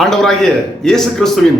ஆண்டவராகிய இயேசு கிறிஸ்துவின்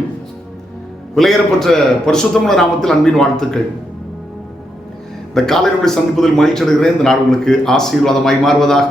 விலையேறப்பட்ட பரிசுத்தமுள்ள நாமத்தில் அன்பின் வாழ்த்துக்கள். இந்த உங்களை சந்திப்பதில் மகிழ்ச்சி அடைகிறேன். இந்த நாள் உங்களுக்கு ஆசீர்வாதமாய் மாறுவதாக.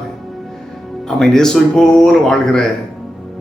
அம்மை இயேசுவை போல வாழ்கிற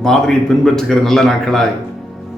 மாதிரியை பின்பற்றுகிற நல்ல நாட்களாய்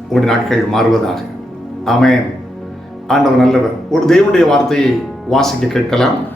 உங்களுடைய நாட்கள் மாறுவதாக. ஆமென். ஆண்டவர் நல்லவர். ஒரு தேவனுடைய வார்த்தையை வாசிக்க கேட்கலாம்.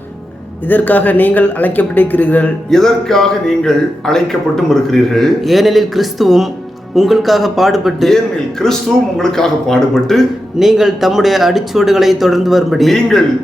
இதற்காக நீங்கள் அழைக்கப்பட்டிருக்கிறீர்கள். எதற்காக நீங்கள் அழைக்கப்பட்டும் இருக்கிறீர்கள்? ஏனெனில் கிறிஸ்துவும் உங்களுக்காக பாடுபட்டு ஏனெனில் கிறிஸ்துவும் உங்களுக்காக பாடுபட்டு நீங்கள் தம்முடைய அடிச்சுவடுகளை தொடர்ந்து வரும்படி நீங்கள்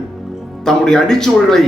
தம்முடைய அடிச்சுவடுகளை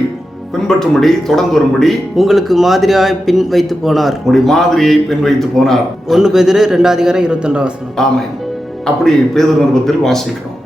பின்பற்றும்படி தொடர்ந்து வரும்படி உங்களுக்கு மாதிரியாய் பின் வைத்து போனார். உங்களுடைய மாதிரியை பின் வைத்து போனார். ஒன்று பேதிரு ரெண்டாம் அதிகாரம் இருபத்தொன்றாம் வசனம். ஆமென். அப்படி பேதர் நிருபத்தில் வாசிக்கிறோம்.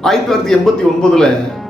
ஆயிரத்தி தொள்ளாயிரத்தி எண்பத்தி ஒன்பதுல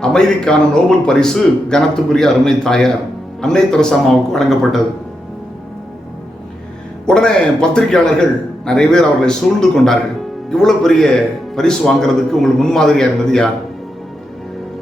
அமைதிக்கான நோபல் பரிசு கனத்துக்குரிய அருமை தாயார் அன்னை தெரசாமாவுக்கு வழங்கப்பட்டது. உடனே பத்திரிகையாளர்கள் நிறைய பேர் அவர்களை சூழ்ந்து கொண்டார்கள். இவ்வளவு பெரிய பரிசு வாங்குறதுக்கு உங்களுக்கு முன்மாதிரியா இருந்தது யார்?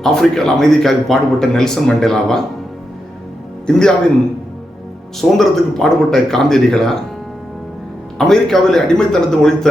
ஆப்பிரிக்காவில் அமைதிக்காக பாடுபட்ட நெல்சன் மண்டேலாவா? இந்தியாவின் சுதந்திரத்துக்கு பாடுபட்ட காந்தியடிகளா? அமெரிக்காவில் அடிமைத்தனத்தை ஒழித்த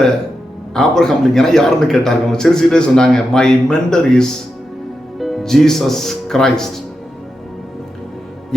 ஆப்ரஹாம் லிங்கனா யாருன்னு கேட்டார்கள்? அவங்க சிரிச்சுட்டே சொன்னாங்க my mentor is Jesus Christ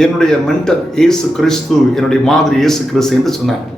என்னுடைய மென்டர் இயேசு கிறிஸ்து என்னுடைய மாதிரி இயேசு கிறிஸ்து என்று சொன்னார்கள்.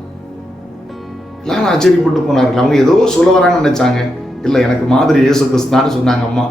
எல்லாரும் ஆச்சரியப்பட்டு போனார்கள். அவங்க ஏதோ சொல்ல வராங்கன்னு நினைச்சாங்க. இல்லை எனக்கு மாதிரி இயேசு கிறிஸ்தான்னு சொன்னாங்க அம்மா.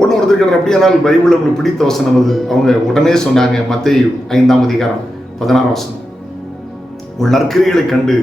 ஒன்று ஒருத்தர் கேட்டார் அப்படியானால் பைபிள் அவங்களுக்கு பிடித்த வசனம் அது. அவங்க உடனே சொன்னாங்க மத்தேயு ஐந்தாம் அதிகாரம் பதினாறாம் வசனம். உங்கள் நற்கிரிகளை கண்டு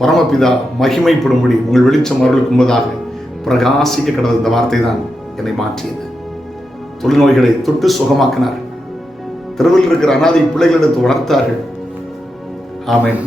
பரமபிதா மகிமைப்படும்படி உங்கள் வெளிச்சம் அவர்களுக்கு முன்பதாக பிரகாசிக்க கிடந்த இந்த வார்த்தை தான் என்னை மாற்றியது. தொழுநோய்களை தொட்டு சுகமாக்கினார் தெருவில் இருக்கிற அனாதை பிள்ளைகளிடத்து வளர்த்தார்கள். ஆமேன்.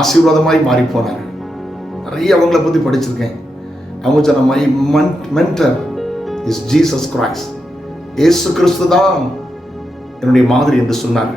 ஆசீர்வாதமாய் மாறி போனார் நிறைய அவங்கள பத்தி படிச்சிருக்கேன். அவங்க சொன்ன my mentor is Jesus Christ இயேசு கிறிஸ்து தான் என்னுடைய மாதிரி என்று சொன்னார்.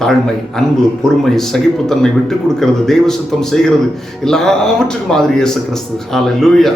தாழ்மை அன்பு பொறுமை சகிப்புத்தன்மை விட்டு கொடுக்கிறது தெய்வ சுத்தம் செய்கிறது எல்லாவற்றுக்கும் மாதிரி இயேசு கிறிஸ்து. ஹalleluya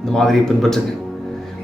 இந்த மாதிரியை பின்பற்றுங்க.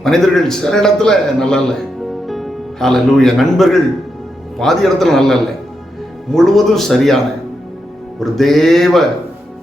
மனிதர்கள் சில இடத்துல நல்லா இல்லை. லூயா நண்பர்கள் பாதி இடத்துல நல்லா இல்லை. முழுவதும் சரியான ஒரு தேவ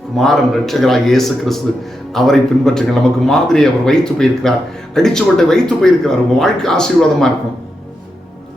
குமாரன் ரட்சகராக இயேசு கிறிஸ்து அவரை பின்பற்றுங்கள். நமக்கு மாதிரி அவர் வைத்து போயிருக்கிறார். அடிச்சுவட்டை வைத்து போயிருக்கிறார். உங்க வாழ்க்கை ஆசீர்வாதமா இருக்கும்.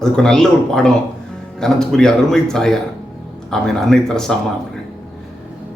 அதுக்கு நல்ல ஒரு பாடம். கனத்துக்குரிய அருமை தாயார். ஆமீன். அன்னை தரசாமா அவர்கள்.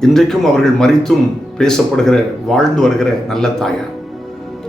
இன்றைக்கும் அவர்கள் மறித்தும் பேசப்படுகிற வாழ்ந்து வருகிற நல்ல தாயார்.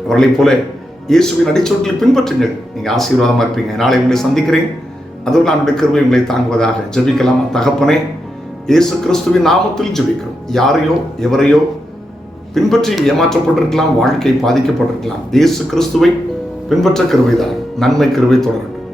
அவர்களைப் போல இயேசுவின் அடிச்சொட்டில் பின்பற்றுங்கள். நீங்க ஆசீர்வாதமா இருப்பீங்க. நாளை உங்களை சந்திக்கிறேன். அதோடு நான் கிருபை உங்களை தாங்குவதாக ஜபிக்கலாமா? தகப்பனே இயேசு கிறிஸ்துவின் நாமத்தில் ஜெபிக்கிறோம். யாரையோ எவரையோ பின்பற்றி ஏமாற்றப்பட்டிருக்கலாம் வாழ்க்கை பாதிக்கப்பட்டிருக்கலாம். இயேசு கிறிஸ்துவை பின்பற்ற கிருபைதான் நன்மை கிருவை தொடரட்டும்.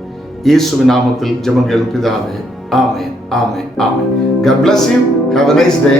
இயேசுவின் நாமத்தில் ஜெபங்கள் பிதாவே ஆமே ஆமே ஆமே God bless you Have a nice day